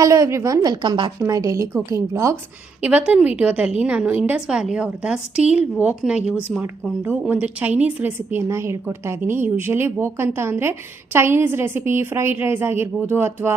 Hello everyone welcome back to my daily cooking blogs ಇವತ್ತಿನ ವಿಡಿಯೋದಲ್ಲಿ ನಾನು ಇಂಡಸ್ ವ್ಯಾಲಿ ಅವ್ರದ ಸ್ಟೀಲ್ ವೋಕ್ನ ಯೂಸ್ ಮಾಡಿಕೊಂಡು ಒಂದು ಚೈನೀಸ್ ರೆಸಿಪಿಯನ್ನು ಹೇಳ್ಕೊಡ್ತಾ ಇದ್ದೀನಿ. ಯೂಶ್ವಲಿ ವೋಕ್ ಅಂತ ಅಂದರೆ ಚೈನೀಸ್ ರೆಸಿಪಿ ಫ್ರೈಡ್ ರೈಸ್ ಆಗಿರ್ಬೋದು ಅಥವಾ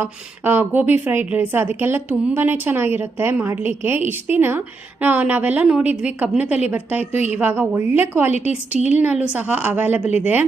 ಗೋಬಿ ಫ್ರೈಡ್ ರೈಸ್ ಅದಕ್ಕೆಲ್ಲ ತುಂಬಾ ಚೆನ್ನಾಗಿರುತ್ತೆ ಮಾಡಲಿಕ್ಕೆ. ಇಷ್ಟು ದಿನ ನಾವೆಲ್ಲ ನೋಡಿದ್ವಿ ಕಬ್ಬಿಣದಲ್ಲಿ ಬರ್ತಾಯಿತ್ತು ಇವಾಗ ಒಳ್ಳೆ ಕ್ವಾಲಿಟಿ ಸ್ಟೀಲ್ನಲ್ಲೂ ಸಹ ಅವೈಲಬಲ್ ಇದೆ.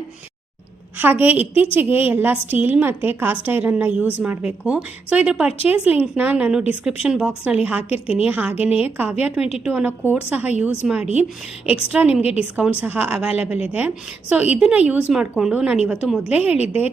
ಹಾಗೆ ಇತ್ತೀಚೆಗೆ ಎಲ್ಲ ಸ್ಟೀಲ್ ಮತ್ತು ಕಾಸ್ಟ್ ಐರನ್ನ ಯೂಸ್ ಮಾಡಬೇಕು. ಸೊ ಇದ್ರ ಪರ್ಚೇಸ್ ಲಿಂಕ್ನ ನಾನು ಡಿಸ್ಕ್ರಿಪ್ಷನ್ ಬಾಕ್ಸ್ನಲ್ಲಿ ಹಾಕಿರ್ತೀನಿ. ಹಾಗೆಯೇ ಕಾವ್ಯ ಟ್ವೆಂಟಿ ಟು ಅನ್ನೋ ಕೋಡ್ ಸಹ ಯೂಸ್ ಮಾಡಿ ಎಕ್ಸ್ಟ್ರಾ ನಿಮಗೆ ಡಿಸ್ಕೌಂಟ್ ಸಹ ಅವೈಲೇಬಲ್ ಇದೆ. ಸೊ ಇದನ್ನು ಯೂಸ್ ಮಾಡಿಕೊಂಡು ನಾನು ಇವತ್ತು ಮೊದಲೇ ಹೇಳಿದ್ದೆ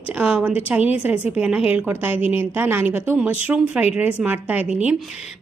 ಒಂದು ಚೈನೀಸ್ ರೆಸಿಪಿಯನ್ನು ಹೇಳ್ಕೊಡ್ತಾ ಇದ್ದೀನಿ ಅಂತ. ನಾನಿವತ್ತು ಮಶ್ರೂಮ್ ಫ್ರೈಡ್ ರೈಸ್ ಮಾಡ್ತಾ ಇದ್ದೀನಿ.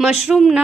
ಮಶ್ರೂಮ್ನ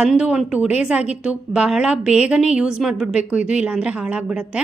ತಂದು ಒಂದು ಟೂ ಡೇಸ್ ಆಗಿತ್ತು. ಬಹಳ ಬೇಗನೆ ಯೂಸ್ ಮಾಡಿಬಿಡ್ಬೇಕು. ಇದು ಇಲ್ಲಾಂದರೆ ಹಾಳಾಗ್ಬಿಡುತ್ತೆ.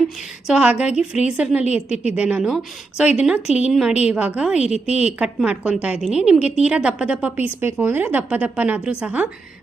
ಸೊ ಹಾಗಾಗಿ ಫ್ರೀಸರ್ನಲ್ಲಿ ಎತ್ತಿಟ್ಟಿದ್ದೆ ನಾನು. ಸೊ ಇದನ್ನು ಕ್ಲೀನ್ ಮಾಡಿ ಇವಾಗ ಈ ರೀತಿ ಕಟ್ ಮಾಡ್ಕೊತಾ ಇದ್ದೀನಿ. ನಿಮಗೆ ತೀರಾ ದಪ್ಪ ದಪ್ಪ ಪೀಸ್ ಬೇಕು ಅಂದರೆ ದಪ್ಪ ದಪ್ಪನಾದರೂ ಸಹ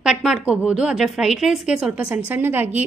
ಕಟ್ ಮಾಡ್ಕೋಬೋದು. ಆದರೆ ಫ್ರೈಡ್ ರೈಸ್ಗೆ ಸ್ವಲ್ಪ ಸಣ್ಣ ಸಣ್ಣದಾಗಿ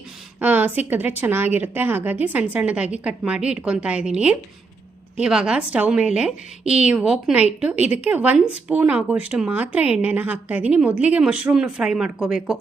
ಸಿಕ್ಕಿದ್ರೆ ಚೆನ್ನಾಗಿರುತ್ತೆ. ಹಾಗಾಗಿ ಸಣ್ಣ ಸಣ್ಣದಾಗಿ ಕಟ್ ಮಾಡಿ ಇಟ್ಕೊತಾ ಇದ್ದೀನಿ. ಇವಾಗ ಸ್ಟವ್ ಮೇಲೆ ಈ ವೋಕ್ ನೈಟು ಇದಕ್ಕೆ ಒಂದು ಸ್ಪೂನ್ ಆಗೋಷ್ಟು ಮಾತ್ರ ಎಣ್ಣೆನ ಹಾಕ್ತಾ ಇದ್ದೀನಿ. ಮೊದಲಿಗೆ ಮಶ್ರೂಮ್ನ ಫ್ರೈ ಮಾಡ್ಕೋಬೇಕು.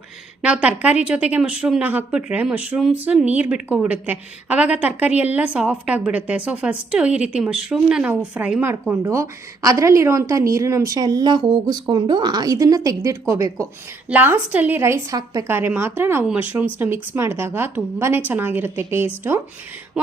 ನಾವು ತರಕಾರಿ ಜೊತೆಗೆ ಮಶ್ರೂಮ್ನ ಹಾಕ್ಬಿಟ್ರೆ ಮಶ್ರೂಮ್ಸ್ ನೀರು ಬಿಟ್ಕೊಬಿಡುತ್ತೆ. ಆವಾಗ ತರಕಾರಿ ಎಲ್ಲ ಸಾಫ್ಟ್ ಆಗಿಬಿಡುತ್ತೆ. ಸೊ ಫಸ್ಟು ಈ ರೀತಿ ಮಶ್ರೂಮ್ನ ನಾವು ಫ್ರೈ ಮಾಡಿಕೊಂಡು ಅದರಲ್ಲಿರೋವಂಥ ನೀರಿನಂಶ ಎಲ್ಲ ಹೋಗಿಸ್ಕೊಂಡು ಇದನ್ನು ತೆಗೆದಿಟ್ಕೋಬೇಕು. ಲಾಸ್ಟಲ್ಲಿ ರೈಸ್ ಹಾಕಬೇಕಾದ್ರೆ ಮಾತ್ರ ನಾವು ಮಶ್ರೂಮ್ಸ್ನ ಮಿಕ್ಸ್ ಮಾಡಿದಾಗ ತುಂಬಾ ಚೆನ್ನಾಗಿರುತ್ತೆ ಟೇಸ್ಟು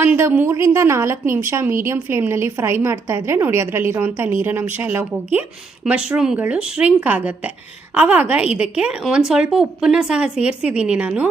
ಒಂದು ಮೂರರಿಂದ ನಾಲ್ಕು ನಿಮಿಷ ಮೀಡಿಯಮ್ ಫ್ಲೇಮ್ನಲ್ಲಿ ಫ್ರೈ ಮಾಡ್ತಾ ಇದ್ರೆ ನೋಡಿ ಅದರಲ್ಲಿರೋವಂಥ ನೀರಿನಂಶ ಎಲ್ಲ ಹೋಗಿ ಮಶ್ರೂಮ್ಗಳು ಶ್ರಿಂಕ್ ಆಗುತ್ತೆ. ಆವಾಗ ಇದಕ್ಕೆ ಒಂದು ಸ್ವಲ್ಪ ಉಪ್ಪನ್ನು ಸಹ ಸೇರಿಸಿದ್ದೀನಿ ನಾನು.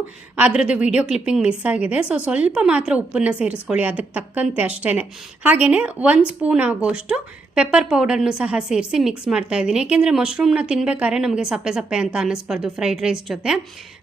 ಅದರದ್ದು ವಿಡಿಯೋ ಕ್ಲಿಪ್ಪಿಂಗ್ ಮಿಸ್ ಆಗಿದೆ. ಸೊ ಸ್ವಲ್ಪ ಮಾತ್ರ ಉಪ್ಪನ್ನು ಸೇರಿಸ್ಕೊಳ್ಳಿ, ಅದಕ್ಕೆ ತಕ್ಕಂತೆ ಅಷ್ಟೇ ಹಾಗೆಯೇ ಒಂದು ಸ್ಪೂನ್ ಆಗೋಷ್ಟು ಪೆಪ್ಪರ್ ಪೌಡರ್ನು ಸಹ ಸೇರಿಸಿ ಮಿಕ್ಸ್ ಮಾಡ್ತಾ ಇದ್ದೀನಿ. ಏಕೆಂದರೆ ಮಶ್ರೂಮ್ನ ತಿನ್ಬೇಕಾದ್ರೆ ನಮಗೆ ಸಪ್ಪೆ ಸಪ್ಪೆ ಅಂತ ಅನ್ನಿಸ್ಬಾರ್ದು ಫ್ರೈಡ್ ರೈಸ್ ಜೊತೆ.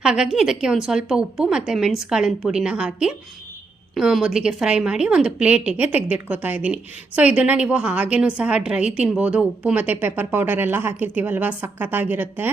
ಹಾಗಾಗಿ ಇದಕ್ಕೆ ಒಂದು ಸ್ವಲ್ಪ ಉಪ್ಪು ಮತ್ತು ಮೆಣಸುಕಾಳಿನ ಪುಡಿನ ಹಾಕಿ ಮೊದಲಿಗೆ ಫ್ರೈ ಮಾಡಿ ಒಂದು ಪ್ಲೇಟಿಗೆ ತೆಗೆದಿಟ್ಕೋತಾ ಇದ್ದೀನಿ. ಸೊ ಇದನ್ನು ನೀವು ಹಾಗೇನೂ ಸಹ ಡ್ರೈ ತಿನ್ಬೋದು. ಉಪ್ಪು ಮತ್ತು ಪೆಪ್ಪರ್ ಪೌಡರ್ ಎಲ್ಲ ಹಾಕಿರ್ತೀವಲ್ವ? ಸಖತ್ತಾಗಿರುತ್ತೆ.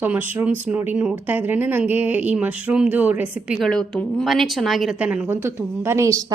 ಸೊ ಮಶ್ರೂಮ್ಸ್ ನೋಡಿ ನೋಡ್ತಾ ಇದ್ರೇ ನನಗೆ ಈ ಮಶ್ರೂಮ್ದು ರೆಸಿಪಿಗಳು ತುಂಬಾ ಚೆನ್ನಾಗಿರುತ್ತೆ. ನನಗಂತೂ ತುಂಬಾ ಇಷ್ಟ.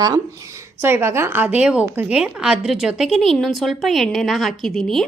ಸೊ ಇವಾಗ ಅದೇ ಓಕೆಗೆ ಅದ್ರ ಜೊತೆಗೇ ಇನ್ನೊಂದು ಸ್ವಲ್ಪ ಎಣ್ಣೆನ ಹಾಕಿದ್ದೀನಿ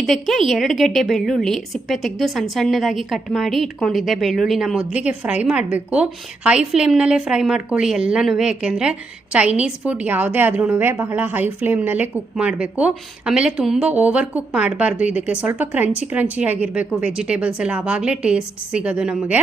ಇದಕ್ಕೆ ಎರಡು ಗೆಡ್ಡೆ ಬೆಳ್ಳುಳ್ಳಿ ಸಿಪ್ಪೆ ತೆಗೆದು ಸಣ್ಣ ಸಣ್ಣದಾಗಿ ಕಟ್ ಮಾಡಿ ಇಟ್ಕೊಂಡಿದ್ದೆ. ಬೆಳ್ಳುಳ್ಳಿನ ಮೊದಲಿಗೆ ಫ್ರೈ ಮಾಡಬೇಕು. ಹೈ ಫ್ಲೇಮ್ನಲ್ಲೇ ಫ್ರೈ ಮಾಡ್ಕೊಳ್ಳಿ ಎಲ್ಲನೂ ಏಕೆಂದರೆ ಚೈನೀಸ್ ಫುಡ್ ಯಾವುದೇ ಆದ್ರೂ ಬಹಳ ಹೈ ಫ್ಲೇಮ್ನಲ್ಲೇ ಕುಕ್ ಮಾಡಬೇಕು. ಆಮೇಲೆ ತುಂಬ ಓವರ್ ಕುಕ್ ಮಾಡಬಾರ್ದು. ಇದಕ್ಕೆ ಸ್ವಲ್ಪ ಕ್ರಂಚಿ ಆಗಿರಬೇಕು. ವೆಜಿಟೇಬಲ್ಸ್ ಎಲ್ಲ ಆವಾಗಲೇ ಟೇಸ್ಟ್ ಸಿಗೋದು ನಮಗೆ.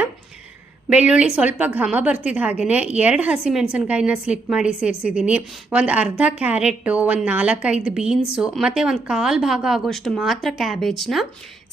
ಬೆಳ್ಳುಳ್ಳಿ ಸ್ವಲ್ಪ ಘಮ ಬರ್ತಿದ್ದ ಹಾಗೆಯೇ ಎರಡು ಹಸಿಮೆಣಸಿನ್ಕಾಯಿನ ಸ್ಲಿಟ್ ಮಾಡಿ ಸೇರಿಸಿದ್ದೀನಿ ಒಂದು ಅರ್ಧ ಕ್ಯಾರೆಟು, ಒಂದು ನಾಲ್ಕೈದು ಬೀನ್ಸು ಮತ್ತು ಒಂದು ಕಾಲು ಭಾಗ ಆಗೋಷ್ಟು ಮಾತ್ರ ಕ್ಯಾಬೇಜ್ನ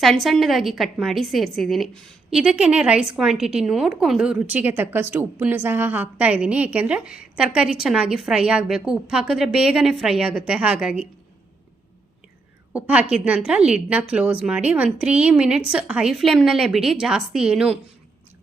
ಸಣ್ಣ ಸಣ್ಣದಾಗಿ ಕಟ್ ಮಾಡಿ ಸೇರಿಸಿದ್ದೀನಿ ಇದಕ್ಕೇ ರೈಸ್ ಕ್ವಾಂಟಿಟಿ ನೋಡಿಕೊಂಡು ರುಚಿಗೆ ತಕ್ಕಷ್ಟು ಉಪ್ಪನ್ನು ಸಹ ಹಾಕ್ತಾ ಇದ್ದೀನಿ ಏಕೆಂದರೆ ತರಕಾರಿ ಚೆನ್ನಾಗಿ ಫ್ರೈ ಆಗಬೇಕು. ಉಪ್ಪು ಹಾಕಿದ್ರೆ ಬೇಗನೆ ಫ್ರೈ ಆಗುತ್ತೆ. ಹಾಗಾಗಿ ಉಪ್ಪು ಹಾಕಿದ ನಂತರ ಲಿಡ್ನ ಕ್ಲೋಸ್ ಮಾಡಿ ಒಂದು ತ್ರೀ ಮಿನಿಟ್ಸ್ ಹೈ ಫ್ಲೇಮ್ನಲ್ಲೇ ಬಿಡಿ. ಜಾಸ್ತಿ ಏನು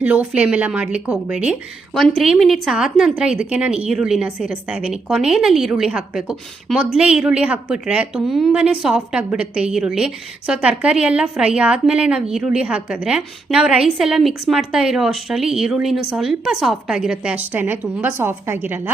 ಲೋ ಫ್ಲೇಮೆಲ್ಲ ಮಾಡಲಿಕ್ಕೆ ಹೋಗಬೇಡಿ. ಒಂದು ತ್ರೀ ಮಿನಿಟ್ಸ್ ಆದ ನಂತರ ಇದಕ್ಕೆ ನಾನು ಈರುಳ್ಳಿನ ಸೇರಿಸ್ತಾ ಇದ್ದೀನಿ. ಕೊನೆಯಲ್ಲಿ ಈರುಳ್ಳಿ ಹಾಕಬೇಕು. ಮೊದಲೇ ಈರುಳ್ಳಿ ಹಾಕ್ಬಿಟ್ರೆ ತುಂಬಾ ಸಾಫ್ಟ್ ಆಗಿಬಿಡುತ್ತೆ ಈರುಳ್ಳಿ. ಸೊ ತರಕಾರಿ ಎಲ್ಲ ಫ್ರೈ ಆದಮೇಲೆ ನಾವು ಈರುಳ್ಳಿ ಹಾಕಿದ್ರೆ ನಾವು ರೈಸ್ ಎಲ್ಲ ಮಿಕ್ಸ್ ಮಾಡ್ತಾ ಇರೋ ಅಷ್ಟರಲ್ಲಿ ಈರುಳ್ಳಿನೂ ಸ್ವಲ್ಪ ಸಾಫ್ಟ್ ಆಗಿರುತ್ತೆ. ಅಷ್ಟೇ ತುಂಬ ಸಾಫ್ಟ್ ಆಗಿರಲ್ಲ.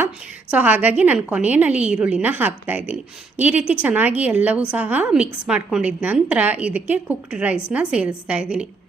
ಸೊ ಹಾಗಾಗಿ ನಾನು ಕೊನೆಯಲ್ಲಿ ಈರುಳ್ಳಿನ ಹಾಕ್ತಾ ಇದ್ದೀನಿ. ಈ ರೀತಿ ಚೆನ್ನಾಗಿ ಎಲ್ಲವೂ ಸಹ ಮಿಕ್ಸ್ ಮಾಡ್ಕೊಂಡಿದ್ದ ನಂತರ ಇದಕ್ಕೆ ಕುಕ್ಡ್ ರೈಸ್ನ ಸೇರಿಸ್ತಾ ಇದ್ದೀನಿ.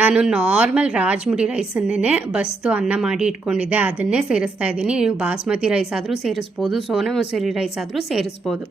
ನಾನು ನಾರ್ಮಲ್ ರಾಜ್ಮುಡಿ ರೈಸನ್ನೇ ಬಸ್ತು ಅನ್ನ ಮಾಡಿ ಇಟ್ಕೊಂಡಿದ್ದೆ. ಅದನ್ನೇ ಸೇರಿಸ್ತಾ ಇದ್ದೀನಿ. ನೀವು ಬಾಸ್ಮತಿ ರೈಸ್ ಆದರೂ ಸೇರಿಸ್ಬೋದು ಸೋನಾ ಮಸೂರಿ ರೈಸ್ ಆದರೂ ಸೇರಿಸ್ಬೋದು.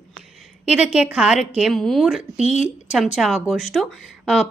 ಇದಕ್ಕೆ ಖಾರಕ್ಕೆ ಮೂರು ಟೀ ಚಮಚ ಆಗೋಷ್ಟು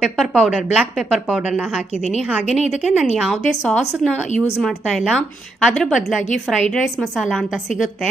ಪೆಪ್ಪರ್ ಪೌಡರ್ ಬ್ಲ್ಯಾಕ್ ಪೆಪ್ಪರ್ ಪೌಡರ್ನ ಹಾಕಿದ್ದೀನಿ. ಹಾಗೆಯೇ ಇದಕ್ಕೆ ನಾನು ಯಾವುದೇ ಸಾಸನ್ನ ಯೂಸ್ ಮಾಡ್ತಾ ಇಲ್ಲ. ಅದ್ರ ಬದಲಾಗಿ ಫ್ರೈಡ್ ರೈಸ್ ಮಸಾಲ ಅಂತ ಸಿಗುತ್ತೆ.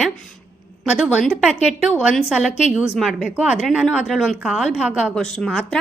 ಅದು ಒಂದು ಪ್ಯಾಕೆಟು ಒಂದು ಸಲಕ್ಕೆ ಯೂಸ್ ಮಾಡಬೇಕು. ಆದರೆ ನಾನು ಅದರಲ್ಲಿ ಒಂದು ಕಾಲು ಭಾಗ ಆಗೋಷ್ಟು ಮಾತ್ರ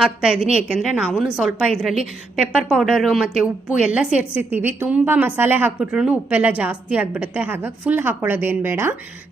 ಹಾಕ್ತಾ ಇದ್ದೀನಿ. ಏಕೆಂದರೆ ನಾವೂ ಸ್ವಲ್ಪ ಇದರಲ್ಲಿ ಪೆಪ್ಪರ್ ಪೌಡರು ಮತ್ತು ಉಪ್ಪು ಎಲ್ಲ ಸೇರಿಸಿರ್ತೀವಿ. ತುಂಬ ಮಸಾಲೆ ಹಾಕ್ಬಿಟ್ರೂ ಉಪ್ಪೆಲ್ಲ ಜಾಸ್ತಿ ಆಗಿಬಿಡುತ್ತೆ. ಹಾಗಾಗಿ ಫುಲ್ ಹಾಕ್ಕೊಳ್ಳೋದೇನು ಬೇಡ.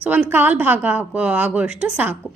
ಸೊ ಒಂದು ಕಾಲು ಭಾಗ ಹಾಕೋ ಆಗೋಷ್ಟು ಸಾಕು.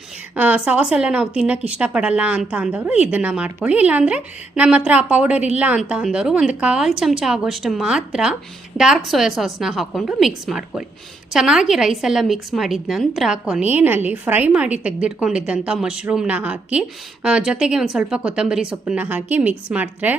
ಸಾಸ್ ಎಲ್ಲ ನಾವು ತಿನ್ನೋಕ್ಕೆ ಇಷ್ಟಪಡಲ್ಲ ಅಂತ ಅಂದವರು ಇದನ್ನು ಮಾಡ್ಕೊಳ್ಳಿ. ಇಲ್ಲಾಂದರೆ ನಮ್ಮ ಹತ್ರ ಆ ಪೌಡರ್ ಇಲ್ಲ ಅಂತ ಅಂದವರು ಒಂದು ಕಾಲು ಚಮಚ ಆಗೋಷ್ಟು ಮಾತ್ರ ಡಾರ್ಕ್ ಸೋಯಾ ಸಾಸ್ನ ಹಾಕ್ಕೊಂಡು ಮಿಕ್ಸ್ ಮಾಡ್ಕೊಳ್ಳಿ. ಚೆನ್ನಾಗಿ ರೈಸ್ ಎಲ್ಲ ಮಿಕ್ಸ್ ಮಾಡಿದ ನಂತರ ಕೊನೆಯಲ್ಲಿ ಫ್ರೈ ಮಾಡಿ ತೆಗೆದಿಟ್ಕೊಂಡಿದ್ದಂಥ ಮಶ್ರೂಮ್ನ ಹಾಕಿ ಜೊತೆಗೆ ಒಂದು ಸ್ವಲ್ಪ ಕೊತ್ತಂಬರಿ ಸೊಪ್ಪನ್ನ ಹಾಕಿ ಮಿಕ್ಸ್ ಮಾಡಿದ್ರೆ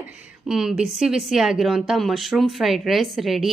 ಬಿಸಿ ಬಿಸಿ ಆಗಿರೋವಂಥ ಮಶ್ರೂಮ್ ಫ್ರೈಡ್ ರೈಸ್ ರೆಡಿ.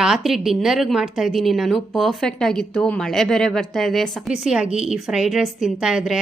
ರಾತ್ರಿ ಡಿನ್ನರ್ಗೆ ಮಾಡ್ತಾ ಇದ್ದೀನಿ ನಾನು. ಪರ್ಫೆಕ್ಟ್ ಆಗಿತ್ತು. ಮಳೆ ಬೇರೆ ಬರ್ತಾ ಇದೆ. ಬಿಸಿಯಾಗಿ ಈ ಫ್ರೈಡ್ ರೈಸ್ ತಿಂತಾ ಇದ್ರೆ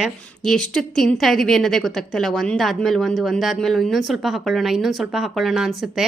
ಎಷ್ಟು ತಿಂತಾ ಇದ್ದೀವಿ ಅನ್ನೋದೇ ಗೊತ್ತಾಗ್ತಿಲ್ಲ. ಒಂದಾದ್ಮೇಲೆ ಒಂದು, ಒಂದಾದ್ಮೇಲೆ ಇನ್ನೊಂದು ಸ್ವಲ್ಪ ಹಾಕೊಳ್ಳೋಣ, ಇನ್ನೊಂದು ಸ್ವಲ್ಪ ಹಾಕೊಳ್ಳೋಣ ಅನಿಸುತ್ತೆ.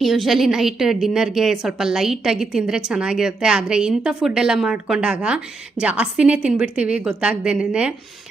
ಯೂಶಲಿ ನೈಟ್ ಡಿನ್ನರ್ಗೆ ಸ್ವಲ್ಪ ಲೈಟಾಗಿ ತಿಂದರೆ ಚೆನ್ನಾಗಿರುತ್ತೆ. ಆದರೆ ಇಂಥ ಫುಡ್ಡೆಲ್ಲ ಮಾಡ್ಕೊಂಡಾಗ ಜಾಸ್ತಿನೇ ತಿನ್ಬಿಡ್ತೀವಿ ಗೊತ್ತಾಗ್ದೇನೆ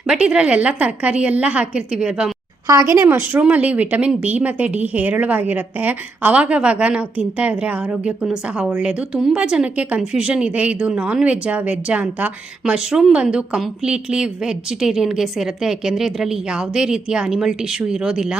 ಬಟ್ ಇದರಲ್ಲೆಲ್ಲ ತರಕಾರಿ ಎಲ್ಲ ಹಾಕಿರ್ತೀವಿ ಅಲ್ವಾ? ಹಾಗೆಯೇ ಮಶ್ರೂಮಲ್ಲಿ ವಿಟಮಿನ್ ಬಿ ಮತ್ತು ಡಿ ಹೇರಳವಾಗಿರುತ್ತೆ. ಅವಾಗವಾಗ ನಾವು ತಿಂತಾ ಇದ್ರೆ ಆರೋಗ್ಯಕ್ಕೂ ಸಹ ಒಳ್ಳೆಯದು ತುಂಬ ಜನಕ್ಕೆ ಕನ್ಫ್ಯೂಷನ್ ಇದೆ. ಇದು ನಾನ್ ವೆಜ್ಜಾ ವೆಜ್ಜಾ ಅಂತ. ಮಶ್ರೂಮ್ ಬಂದು ಕಂಪ್ಲೀಟ್ಲಿ ವೆಜಿಟೇರಿಯನ್ಗೆ ಸೇರುತ್ತೆ. ಯಾಕೆಂದರೆ ಇದರಲ್ಲಿ ಯಾವುದೇ ರೀತಿಯ ಅನಿಮಲ್ ಟಿಶ್ಯೂ ಇರೋದಿಲ್ಲ.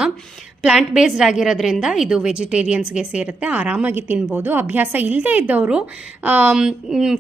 ಪ್ಲಾಂಟ್ ಬೇಸ್ಡ್ ಆಗಿರೋದ್ರಿಂದ ಇದು ವೆಜಿಟೇರಿಯನ್ಸ್ಗೆ ಸೇರುತ್ತೆ, ಆರಾಮಾಗಿ ತಿನ್ಬೋದು. ಅಭ್ಯಾಸ ಇಲ್ಲದೆ ಇದ್ದವರು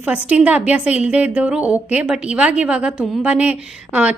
ಫಸ್ಟಿಂದ ಅಭ್ಯಾಸ ಇಲ್ಲದೆ ಇದ್ದವರು ಓಕೆ ಬಟ್ ಇವಾಗ ಇವಾಗ ತುಂಬಾ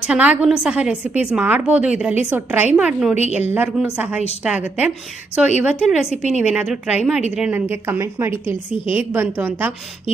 ಚೆನ್ನಾಗೂ ಸಹ ರೆಸಿಪೀಸ್ ಮಾಡ್ಬೋದು ಇದರಲ್ಲಿ. ಸೊ ಟ್ರೈ ಮಾಡಿ ನೋಡಿ ಎಲ್ಲರಿಗೂ ಸಹ ಇಷ್ಟ ಆಗುತ್ತೆ. ಸೊ ಇವತ್ತಿನ ರೆಸಿಪಿ ನೀವೇನಾದರೂ ಟ್ರೈ ಮಾಡಿದರೆ ನನಗೆ ಕಮೆಂಟ್ ಮಾಡಿ ತಿಳಿಸಿ ಹೇಗೆ ಬಂತು ಅಂತ.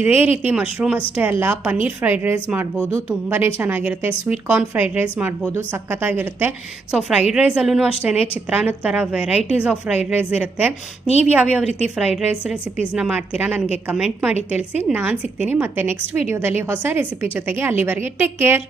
ಇದೇ ರೀತಿ ಮಶ್ರೂಮ್ ಅಷ್ಟೇ ಅಲ್ಲ, ಪನ್ನೀರ್ ಫ್ರೈಡ್ ರೈಸ್ ಮಾಡ್ಬೋದು ತುಂಬಾ ಚೆನ್ನಾಗಿರುತ್ತೆ. ಸ್ವೀಟ್ ಕಾರ್ನ್ ಫ್ರೈಡ್ ರೈಸ್ ಮಾಡ್ಬೋದು, ಸಖತ್ತಾಗಿರುತ್ತೆ. ಸೊ ಫ್ರೈಡ್ ರೈಸಲ್ಲೂ ಅಷ್ಟೇ ಚಿತ್ರಾನ್ನದ ಥರ ವೆರೈಟೀಸ್ ಆಫ್ ಫ್ರೈಡ್ ರೈಸ್ ಇರುತ್ತೆ. ನೀವು ಯಾವ್ಯಾವ ರೀತಿ ಫ್ರೈಡ್ ರೈಸ್ ರೆಸಿಪೀಸ್ನ ಮಾಡ್ತೀರಾ ನನಗೆ ಕಮೆಂಟ್ ಮಾಡಿ ತಿಳಿಸಿ. ನಾನು ಸಿಗ್ತೀನಿ ಮತ್ತು ನೆಕ್ಸ್ಟ್ ವೀಡಿಯೋದಲ್ಲಿ ಹೊಸ ರೆಸಿಪಿ ಜೊತೆಗೆ ಅಲ್ಲಿವರೆಗೆ ಟೇಕ್ ಕೇರ್